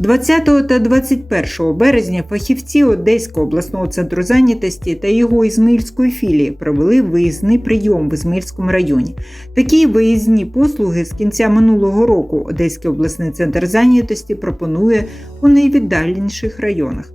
20 та 21 березня фахівці Одеського обласного центру зайнятості та його Ізмільської філії провели виїзний прийом в Ізмільському районі. Такі виїзні послуги з кінця минулого року Одеський обласний центр зайнятості пропонує у найвіддаленіших районах.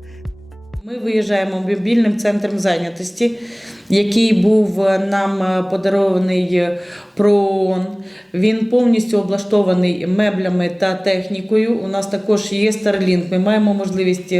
Ми виїжджаємо мобільним центром зайнятості, який був нам е, подарований е, ПРООН. Він повністю облаштований меблями та технікою. У нас також є Starlink. Ми маємо можливість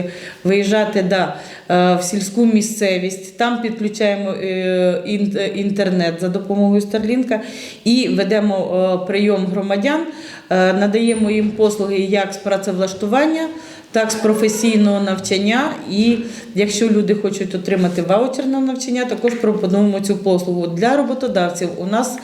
виїжджати да, е, в сільську місцевість. Там підключаємо е, ін- е, інтернет за допомогою Starlink і ведемо е, прийом громадян, е, надаємо їм послуги як з працевлаштування так з професійного навчання. І якщо люди хочуть отримати ваучерне навчання, також пропонуємо цю послугу для роботодавців. У нас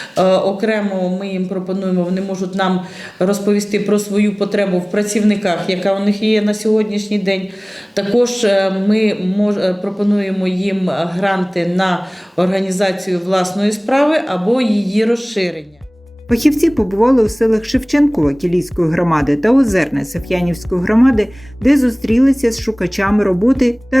е, окремо ми їм пропонуємо, вони можуть нам розповісти про свою потребу в працівниках, яка у них є на сьогоднішній день. Також е, ми е, пропонуємо їм гранти на організацію власної справи або її розширення. Фахівці побували у селах Шевченкова Кілійської громади та Озерне Соф'янівської громади, де зустрілися з шукачами роботи та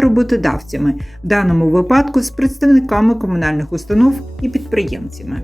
роботодавцями, в даному випадку з представниками комунальних установ і підприємцями.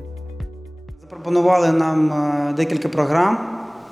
Запропонували нам е, декілька програм,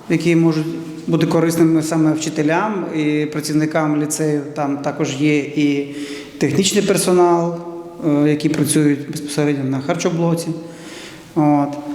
які можуть бути корисними саме вчителям і працівникам ліцею. Там також є і технічний персонал, е, які працюють безпосередньо на харчоблоці. От.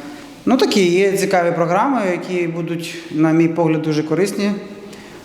Ну, такі є цікаві програми, які будуть, на мій погляд, дуже корисні.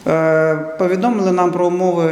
Е, Повідомили нам про умови,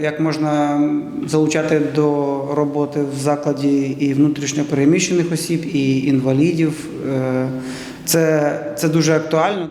як можна залучати до роботи в закладі і внутрішньо переміщених осіб, і інвалідів. Е, Це, це дуже актуально.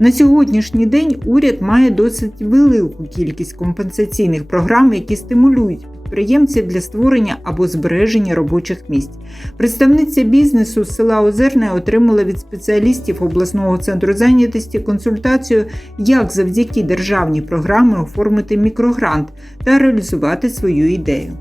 На сьогоднішній день уряд має досить велику кількість компенсаційних програм, які стимулюють підприємців для створення або збереження робочих місць. Представниця бізнесу з села Озерне отримала від спеціалістів обласного центру зайнятості консультацію, як завдяки державній програмі оформити мікрогрант та реалізувати свою ідею.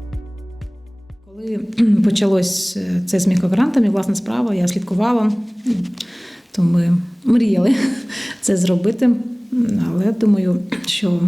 Коли почалось е, це з мікрогрантами, власна справа, я слідкувала, то ми мріяли це зробити. Але думаю, що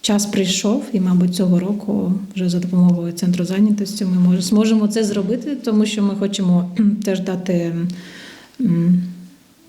час прийшов, і, мабуть, цього року вже за допомогою центру зайнятості ми зможемо це зробити, тому що ми хочемо теж дати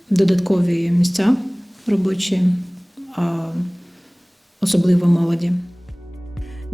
додаткові місця робочі, особливо молоді.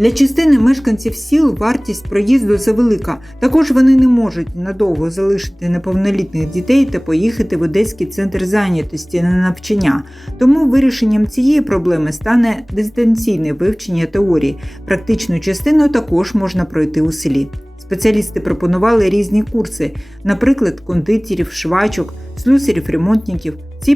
Для частини мешканців сіл вартість проїзду завелика. Також вони не можуть надовго залишити неповнолітніх дітей та поїхати в Одеський центр зайнятості на навчання. Тому вирішенням цієї проблеми стане дистанційне вивчення теорії. Практичну частину також можна пройти у селі. Спеціалісти пропонували різні курси, наприклад, кондитерів, швачок, слюсарів, ремонтників. Ці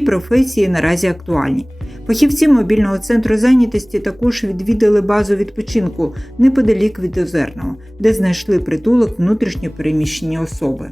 професії наразі актуальні. Фахівці мобільного центру зайнятості також відвідали базу відпочинку неподалік від Озерного, де знайшли притулок внутрішньо переміщені особи.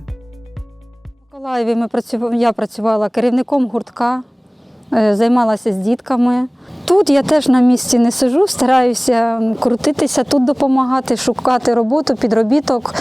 В Миколаєві ми працювали, я працювала керівником гуртка, е, займалася з дітками. Тут я теж на місці не сижу, стараюся крутитися, тут допомагати, шукати роботу, підробіток.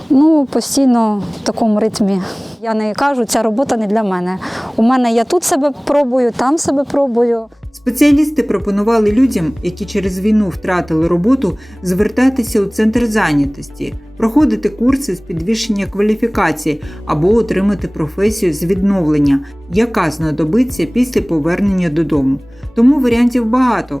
Ну, постійно в такому ритмі. Я не кажу, ця робота не для мене. У мене я тут себе пробую, там себе пробую. Спеціалісти пропонували людям, які через війну втратили роботу, звертатися у центр зайнятості, проходити курси з підвищення кваліфікації або отримати професію з відновлення, яка знадобиться після повернення додому. Тому варіантів багато,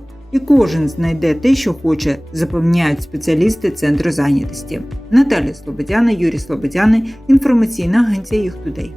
і кожен знайде те, що хоче, запевняють спеціалісти центру зайнятості. Наталя Слободяна, Юрій Слободяни, інформаційна агенція «Їх Тудей».